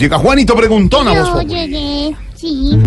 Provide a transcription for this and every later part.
Llega Juanito Preguntón a Yo Populi. llegué, sí.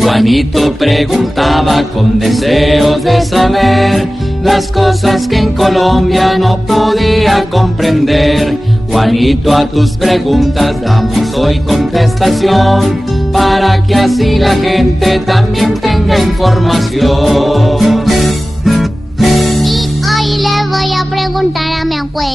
Juanito preguntaba con deseos de saber las cosas que en Colombia no podía comprender. Juanito, a tus preguntas damos hoy contestación para que así la gente también tenga información.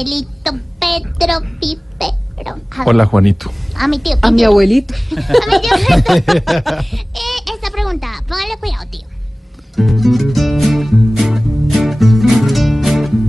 Abuelito Pedro Pipero. A, Hola Juanito. a mi tío A mi Pipero. abuelito. A mi tío Pipero. Eh, esta pregunta, póngale cuidado, tío.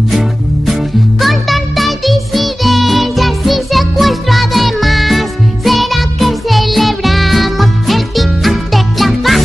Con tantas disidencias y secuestro además, ¿será que celebramos el Día de la Paz?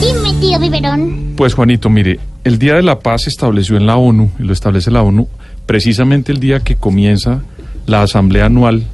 Dime, tío Biberón. Pues Juanito, mire, el Día de la Paz se estableció en la ONU, y lo establece la ONU, precisamente el día que comienza la Asamblea Anual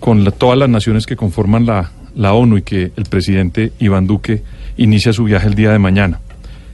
con todas las naciones que conforman la, la ONU y que el presidente Iván Duque inicia su viaje el día de mañana.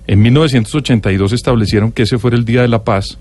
En 1982 establecieron que ese fuera el Día de la Paz,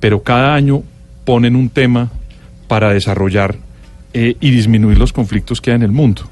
pero cada año ponen un tema para desarrollar eh, y disminuir los conflictos que hay en el mundo.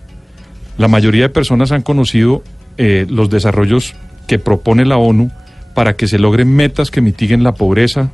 La mayoría de personas han conocido eh, los desarrollos que propone la ONU para que se logren metas que mitiguen la pobreza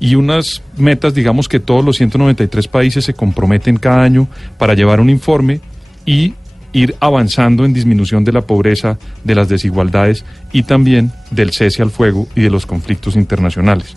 y unas metas, digamos, que todos los 193 países se comprometen cada año para llevar un informe y ir avanzando en disminución de la pobreza, de las desigualdades y también del cese al fuego y de los conflictos internacionales.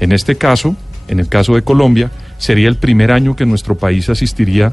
En este caso, en el caso de Colombia, sería el primer año que nuestro país asistiría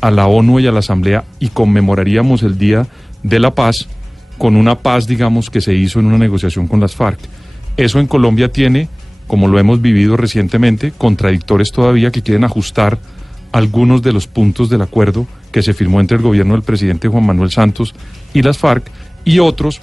a la ONU y a la Asamblea y conmemoraríamos el Día de la Paz con una paz, digamos, que se hizo en una negociación con las FARC. Eso en Colombia tiene, como lo hemos vivido recientemente, contradictores todavía que quieren ajustar algunos de los puntos del acuerdo que se firmó entre el gobierno del presidente Juan Manuel Santos y las FARC y otros,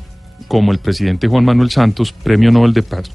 como el presidente Juan Manuel Santos, Premio Nobel de Paz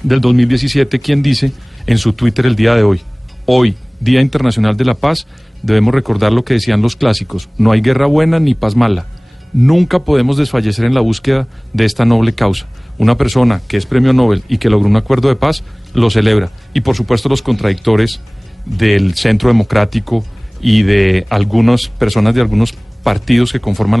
del 2017, quien dice en su Twitter el día de hoy, hoy, Día Internacional de la Paz, debemos recordar lo que decían los clásicos, no hay guerra buena ni paz mala. Nunca podemos desfallecer en la búsqueda de esta noble causa. Una persona que es premio Nobel y que logró un acuerdo de paz, lo celebra. Y por supuesto los contradictores del Centro Democrático y de algunas personas de algunos partidos que conforman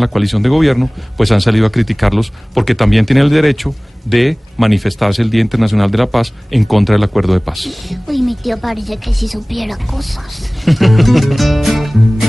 la coalición de gobierno, pues han salido a criticarlos porque también tienen el derecho de manifestarse el Día Internacional de la Paz en contra del acuerdo de paz. Uy, mi tío parece que sí supiera cosas.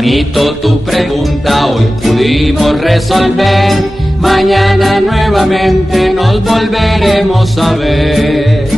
Juanito, tu pregunta hoy pudimos resolver. Mañana nuevamente nos volveremos a ver.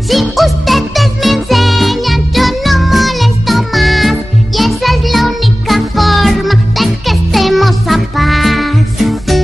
Si ustedes me enseñan, yo no molesto más. Y esa es la única forma de que estemos a paz.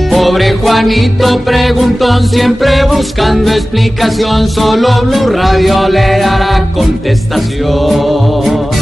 Pobre Juanito preguntón, siempre buscando explicación, solo Blue Radio le dará contestación.